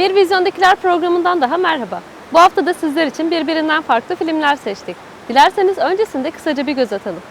Bir Vizyondakiler programından daha merhaba. Bu hafta da sizler için birbirinden farklı filmler seçtik. Dilerseniz öncesinde kısaca bir göz atalım.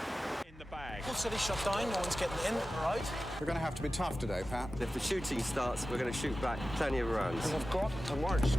We're going to have to be tough today, Pat. If the shooting starts, we're going to shoot back plenty of rounds. We've got to march.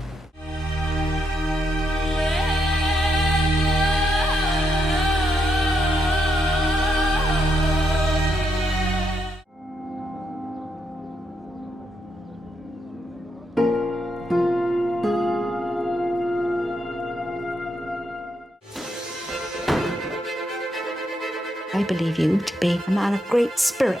I believe you to be a man of great spirit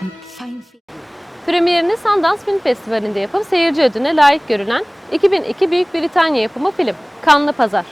and fine feet. Premierini Sundance Film Festivali'nde yapıp seyirci ödülüne layık görülen 2002 Büyük Britanya yapımı film Kanlı Pazar.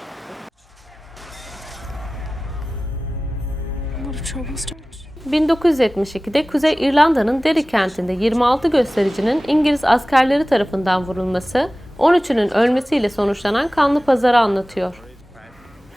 A lot of trouble starts. 1972'de Kuzey İrlanda'nın Derry kentinde 26 göstericinin İngiliz askerleri tarafından vurulması, 13'ünün ölmesiyle sonuçlanan kanlı pazarı anlatıyor.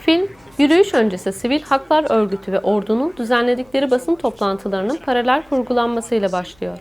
Film, yürüyüş öncesi sivil haklar örgütü ve ordunun düzenledikleri basın toplantılarının paralel kurgulanmasıyla başlıyor.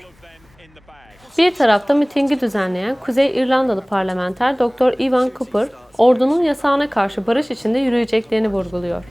Bir tarafta mitingi düzenleyen Kuzey İrlandalı parlamenter Dr. Ivan Cooper, ordunun yasağına karşı barış içinde yürüyeceklerini vurguluyor.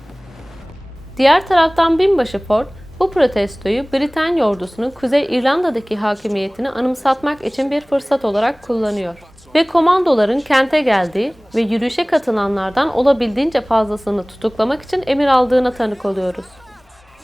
Diğer taraftan binbaşı Ford, bu protestoyu Britanya ordusunun Kuzey İrlanda'daki hakimiyetini anımsatmak için bir fırsat olarak kullanıyor. Ve komandoların kente geldiği ve yürüyüşe katılanlardan olabildiğince fazlasını tutuklamak için emir aldığına tanık oluyoruz.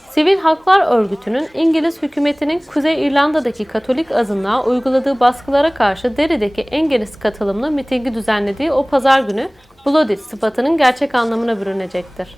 Sivil Haklar Örgütü'nün İngiliz hükümetinin Kuzey İrlanda'daki Katolik azınlığa uyguladığı baskılara karşı Derry'deki en geniş katılımlı mitingi düzenlediği o pazar günü Bloody sıfatının gerçek anlamına bürünecektir.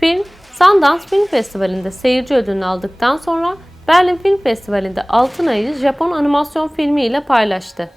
Film, Sundance Film Festivali'nde seyirci ödülünü aldıktan sonra Berlin Film Festivali'nde Altın Ayı Japon animasyon filmi ile paylaştı.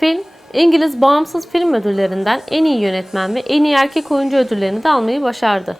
Film, İngiliz Bağımsız Film Ödüllerinden en iyi yönetmen ve en iyi erkek oyuncu ödüllerini de almayı başardı.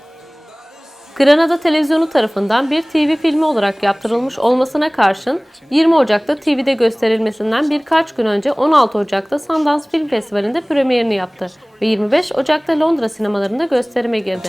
Granada Televizyonu tarafından bir TV filmi olarak yaptırılmış olmasına karşın 20 Ocak'ta TV'de gösterilmesinden birkaç gün önce 16 Ocak'ta Sundance Film Festivali'nde premierini yaptı ve 25 Ocak'ta Londra sinemalarında gösterime girdi.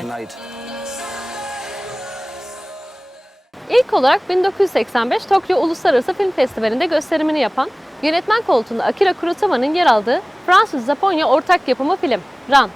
İlk olarak 1985 Tokyo Uluslararası Film Festivali'nde gösterimini yapan, yönetmen koltuğunda Akira Kurosawa'nın yer aldığı Fransız-Japonya ortak yapımı film Run.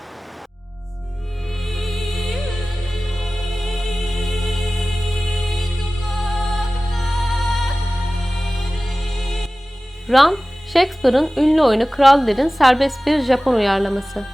Run, Shakespeare'ın ünlü oyunu Kral Lear'in serbest bir Japon uyarlaması.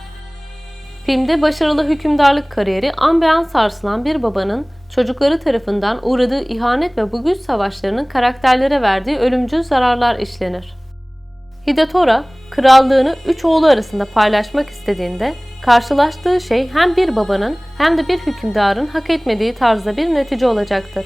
Filmde başarılı hükümdarlık kariyeri an be an sarsılan bir babanın çocukları tarafından uğradığı ihanet ve bu güç savaşlarının karakterlere verdiği ölümcül zararlar işlenir. Hidetora, krallığını üç oğlu arasında paylaşmak istediğinde karşılaştığı şey hem bir babanın hem de bir hükümdarın hak etmediği tarzda bir netice olacaktır.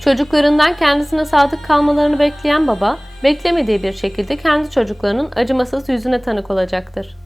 Çocuklarından kendisine sadık kalmalarını bekleyen baba, beklemediği bir şekilde kendi çocuklarının acımasız yüzüne tanık olacaktır.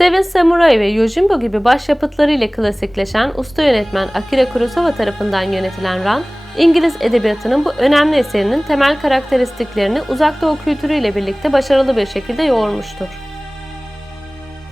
Seven Samurai ve Yojimbo gibi başyapıtlarıyla klasikleşen usta yönetmen Akira Kurosawa tarafından yönetilen Ran, İngiliz edebiyatının bu önemli eserinin temel karakteristiklerini uzak doğu kültürüyle birlikte başarılı bir şekilde yoğurmuştur.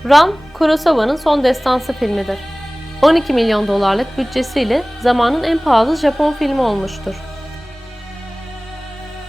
Ran, Kurosawa'nın son destansı filmidir. 12 milyon dolarlık bütçesiyle zamanın en pahalı Japon filmi olmuştur.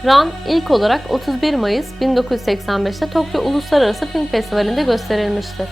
Run ilk olarak 31 Mayıs 1985'te Tokyo Uluslararası Film Festivali'nde gösterilmiştir.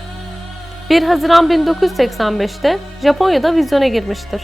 1 Haziran 1985'te Japonya'da vizyona girmiştir.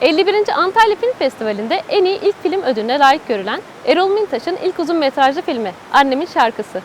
...51. Antalya Film Festivali'nde en iyi ilk film ödülüne layık görülen Erol Mintaş'ın ilk uzun metrajlı filmi Annemin Şarkısı.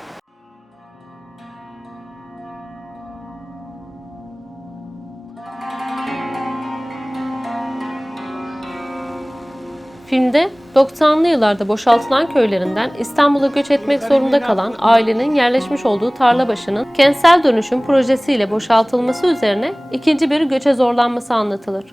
Filmde 90'lı yıllarda boşaltılan köylerinden İstanbul'a göç etmek zorunda kalan ailenin yerleşmiş olduğu Tarlabaşı'nın kentsel dönüşüm projesiyle boşaltılması üzerine ikinci bir göçe zorlanması anlatılır.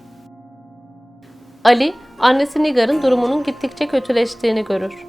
Ali, annesi Nigar'ın durumunun gittikçe kötüleştiğini görür.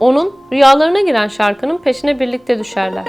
Onun rüyalarına giren şarkının peşine birlikte düşerler.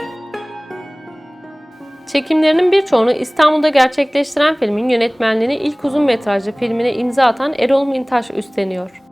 Çekimlerinin birçoğunu İstanbul'da gerçekleştiren filmin yönetmenliğini ilk uzun metrajlı filmine imza atan Erol Mintaş üstleniyor.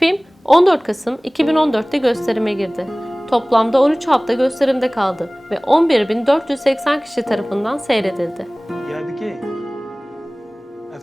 Film 14 Kasım 2014'te gösterime girdi. Toplamda 13 hafta gösterimde kaldı ve 11.480 kişi tarafından seyredildi. Yeah, the gig.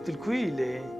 tranquille.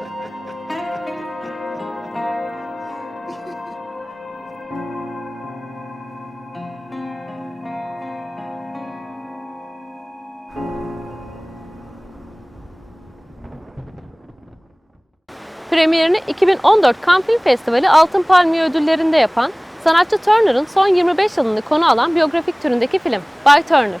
Premierini 2014 Cannes Film Festivali Altın Palmiye ödüllerinde yapan, sanatçı Turner'ın son 25 yılını konu alan biyografik türündeki film By Turner.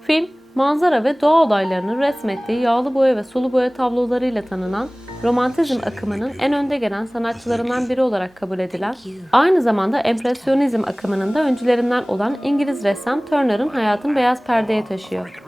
Film, manzara ve doğa olaylarını resmettiği yağlı boya ve sulu boya tablolarıyla tanınan, romantizm akımının en önde gelen sanatçılarından biri olarak kabul edilen, aynı zamanda empresyonizm akımının da öncülerinden olan İngiliz ressam Turner'ın hayatını beyaz perdeye taşıyor.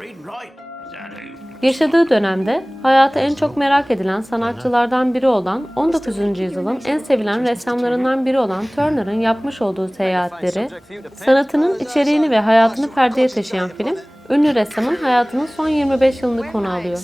Yaşadığı dönemde hayatı en çok merak edilen sanatçılardan biri olan 19. yüzyılın en sevilen ressamlarından biri olan Turner'ın yapmış olduğu seyahatleri, sanatının içeriğini ve hayatını perdeye taşıyan film, ünlü ressamın hayatının son 25 yılını konu alıyor.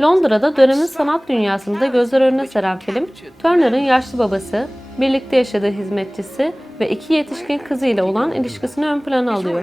Londra'da dönemin sanat dünyasını da gözler önüne seren film, Turner'ın yaşlı babası, birlikte yaşadığı hizmetçisi ve iki yetişkin kızıyla olan ilişkisini ön plana alıyor.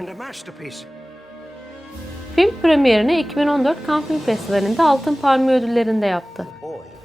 Film premierini 2014 Cannes Film Festivali'nde Altın Palmiye ödüllerinde yaptı.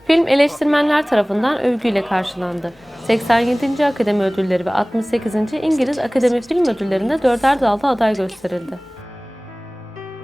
Film eleştirmenler tarafından övgüyle karşılandı. 87. Akademi Ödülleri ve 68. İngiliz Akademi Film Ödülleri'nde dörder dalda aday gösterildi.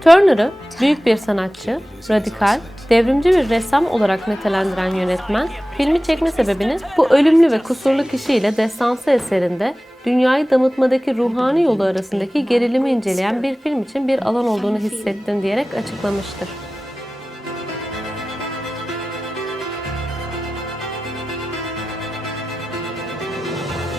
Turner'ı büyük bir sanatçı, radikal, devrimci bir ressam olarak nitelendiren yönetmen, filmi çekme sebebini bu ölümlü ve kusurlu kişiyle destansı eserinde dünyayı damıtmadaki ruhani yolu arasındaki gerilimi inceleyen bir film için bir alan olduğunu hissettim diyerek açıklamıştır.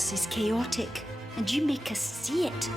Universe is chaotic, and you make us see it.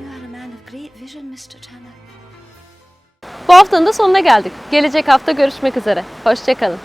You are a man of great vision, Mr. Turner. Bu haftanın da sonuna geldik. Gelecek hafta görüşmek üzere. Hoşçakalın.